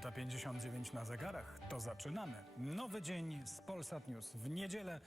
9.59 na zegarach. To zaczynamy. Nowy dzień z Polsat News. W niedzielę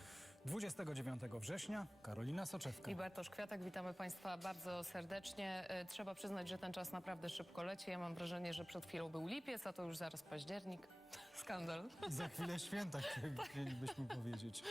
29 września Karolina Soczewka. I Bartosz Kwiatek, witamy Państwa bardzo serdecznie. E, Trzeba przyznać, że ten czas naprawdę szybko leci. Ja mam wrażenie, że przed chwilą był lipiec, a to już zaraz październik. Skandal. Za chwilę święta chcielibyśmy powiedzieć.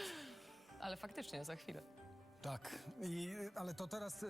Ale faktycznie, za chwilę. Tak, I, ale to teraz e,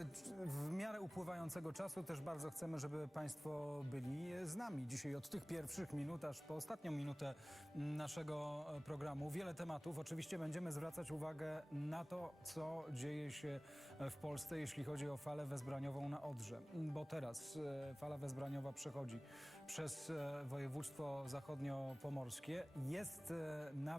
w miarę upływającego czasu też bardzo chcemy, żeby Państwo byli z nami. Dzisiaj od tych pierwszych minut aż po ostatnią minutę naszego e, programu. Wiele tematów. Oczywiście będziemy zwracać uwagę na to, co dzieje się e, w Polsce, jeśli chodzi o falę wezbraniową na Odrze. Bo teraz e, fala wezbraniowa przechodzi przez e, województwo zachodnio-pomorskie. Jest e, na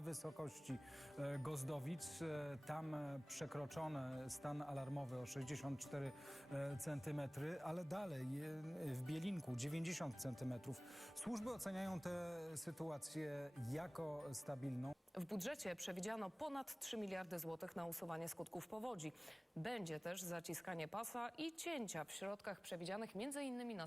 wysokości e, Gozdowic. E, Tam e, przekroczony stan alarmowy o 64 e, centymetry, ale dalej e, w Bielinku 90 centymetrów. Służby oceniają tę sytuację jako stabilną. W budżecie przewidziano ponad 3 miliardy złotych na usuwanie skutków powodzi. Będzie też zaciskanie pasa i cięcia w środkach przewidzianych m.in. na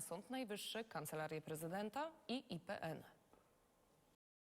Sąd Najwyższy, Kancelarię Prezydenta i IPN.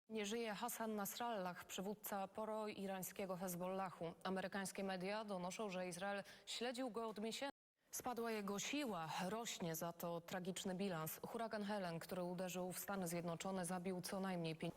Nie żyje Hassan Nasrallah, przywódca pro-irańskiego Hezbollahu. Amerykańskie media donoszą, że Izrael śledził go od miesięcy. Spadła jego siła, rośnie za to tragiczny bilans. Huragan Helen, który uderzył w Stany Zjednoczone, zabił co najmniej pięć.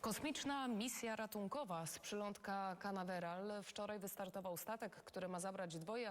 Kosmiczna misja ratunkowa z przylądka Canaveral. Wczoraj wystartował statek, który ma zabrać dwoje